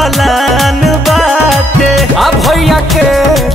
पलान बाटे अब भैया के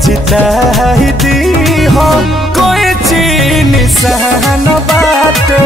जिताई दी हो कोई चीज़ निशान बाटे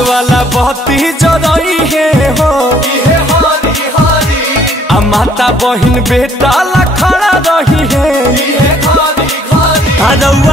वाला बहुत ज़रूरी है हो। आ माता बहन बेटा ला खड़ा रही है।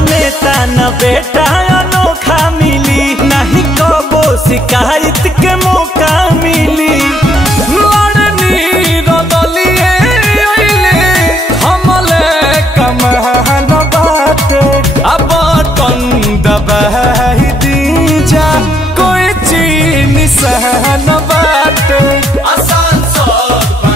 नेता न बेटा अनोखा मिली, नहीं कबो शिकायत के मौका मिली।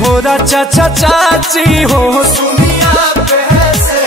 हो रा चाचा चाची हो सुनिया पैसे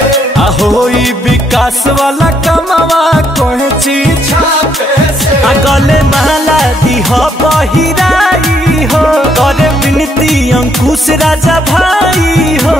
विकास वाला कमवा कोहे चीज़ पैसे आ गले माला दी हो बहिराई हो। करे विनती, अंकुश राजा भाई हो।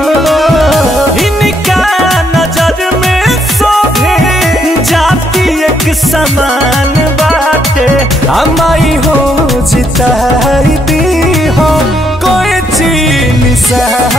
Yeah.